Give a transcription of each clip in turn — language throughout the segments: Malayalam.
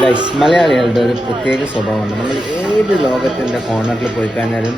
ഗൈസ് മലയാളികളുടെ ഒരു പ്രത്യേക സ്വഭാവമുണ്ട്. നമ്മൾ ഏത് ലോകത്തിന്റെ കോർണറിൽ പോയി കഴിഞ്ഞാലും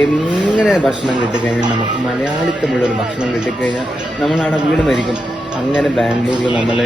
എങ്ങനെ ഭക്ഷണം കിട്ടിക്കഴിഞ്ഞാൽ നമുക്ക് മലയാളിത്തമുള്ളൊരു ഭക്ഷണം കിട്ടിക്കഴിഞ്ഞാൽ നമ്മളവിടെ വീട് മരിക്കും അങ്ങനെ ബാംഗ്ലൂരിൽ നമ്മൾ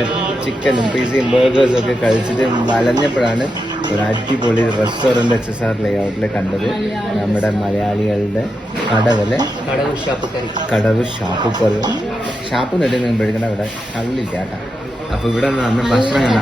ചിക്കനും പിസയും ബർഗേഴ്സും ഒക്കെ കഴിച്ചിട്ട് വലഞ്ഞപ്പോഴാണ് ഒരു അടിപൊളി റെസ്റ്റോറന്റ് എച്ച് എസ് ആർ ലേഔട്ടിൽ കണ്ടത്. നമ്മുടെ മലയാളികളുടെ കടവിലെ Kadavu shop curry Kadavu shop curry shop നെടുമ്പോഴേക്കും അവിടെ കള്ളില്ല കേട്ടോ. അപ്പോൾ ഇവിടെ നമ്മൾ ഭക്ഷണം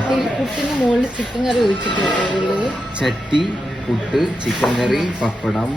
ചട്ടി പുട്ട് ചിക്കൻ കറി പപ്പടം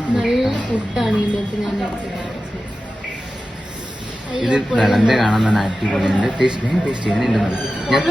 ഇത് വിളന്റെ കാണാൻ തന്നെ അടിപൊളിയുണ്ട് ടേസ്റ്റ് ഞാൻ ടേസ്റ്റ് ചെയ്യുന്നുണ്ട് ഞാൻ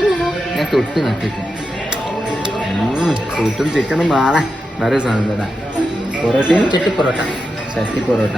ഞാൻ തൊട്ട് നട്ടിട്ട്. പുട്ടും ചിക്കനും നാളെ. വേറെ സാധനം പൊറോട്ടയും ചട്ടി പൊറോട്ട. ചട്ടി പൊറോട്ട.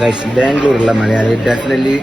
ഗൈസ് ബാംഗ്ലൂരുള്ള മലയാളി ഡെഫിനറ്റ്ലി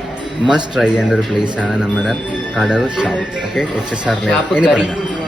മസ്റ്റ് ട്രൈ ചെയ്യേണ്ട ഒരു പ്ലേസ് ആണ് നമ്മുടെ Kadavu shop okay H S ആറിലെ.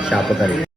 Shop curry.